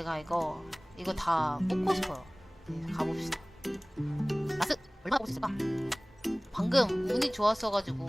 제가 이거 이거 다 뽑고 싶어요. 네, 가봅시다. 라스 얼마 뽑을 수 있을까? 방금 운이 좋았어가지고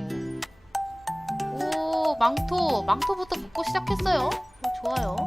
오 망토 망토부터 뽑고 시작했어요. 오, 좋아요.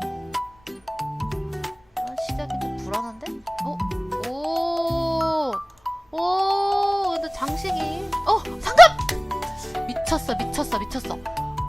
이런 시작이 좀 불안한데? 어? 오, 오, 근데 장식이, 어, 상금! 미쳤어, 미쳤어, 미쳤어.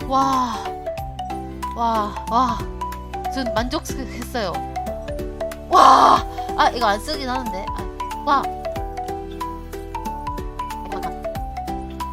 와, 와, 와. 전 만족했어요. 와, 아, 이거 안 쓰긴 하는데. 아, 와.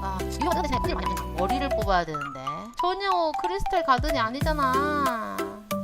아, 이거 근데 제가. 머리를 뽑아야 되는데. 전혀 크리스탈 가든이 아니잖아.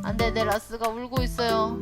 안 돼, 내 라스가 울고 있어요.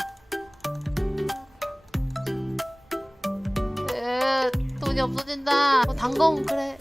에, 돈이 없어진다. 어, 단검 그래.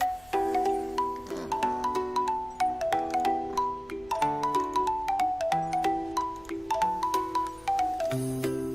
음.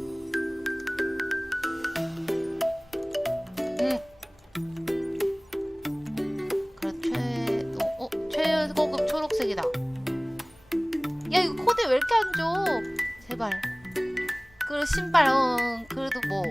야 이거 코드 왜 이렇게 안 줘? 제발. 그리고 신발, 어, 그래도 뭐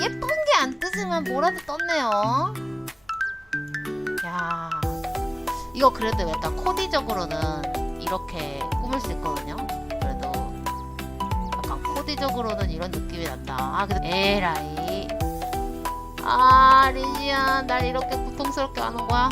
예쁜 게 안 뜨지만 뭐라도 떴네요. 야, 이거 그래도 약간 코디적으로는 이렇게 꾸밀 수 있거든요. 그래도 약간 코디적으로는 이런 느낌이 난다. 아, 근데 에라이. 아, 리지야, 날 이렇게 고통스럽게 하는 거야?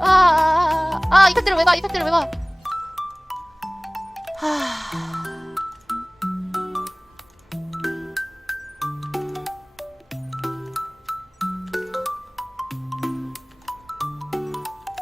아, 아, 아, 아, 이펙트를 왜 봐? 이펙트를 왜 봐? 하.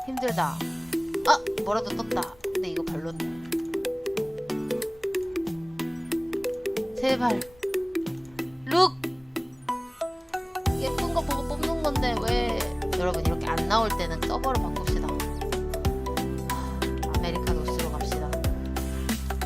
힘들다. 아, 뭐라도 떴다. 근데 이거 별론데. 제발. 룩! 예쁜 거 보고 뽑는 건데 왜 여러분 이렇게 안 나올 때는 서버를 바꿉시다.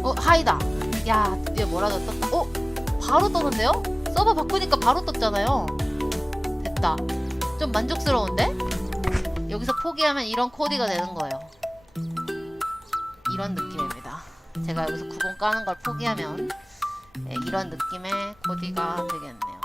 어, 하이다. 야, 드디어 뭐라도 떴다. 어? 바로 떴는데요? 서버 바꾸니까 바로 떴잖아요. 됐다. 좀 만족스러운데? 여기서 포기하면 이런 코디가 되는 거예요. 이런 느낌입니다. 제가 여기서 90 까는 걸 포기하면 네, 이런 느낌의 코디가 되겠네요.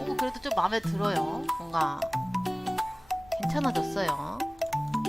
오, 그래도 좀 마음에 들어요. 뭔가 괜찮아졌어요.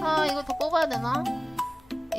아, 이거 더 뽑아야 되나?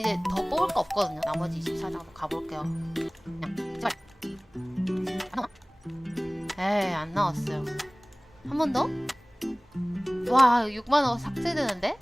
이제 더 뽑을 거 없거든요. 나머지 24장도 가볼게요. 그냥 제발. 에이, 안 나왔어요. 한 번 더? 와 6만 원 삭제되는데?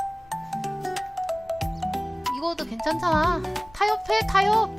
이거도 괜찮잖아 타협해 타협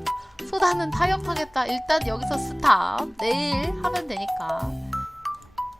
소다는 타협하겠다 일단 여기서 스탑 내일 하면 되니까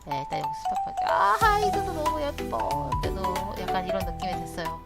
네 일단 여기 스탑할게 아 하이드도 너무 예뻐 그래도 약간 이런 느낌이 됐어요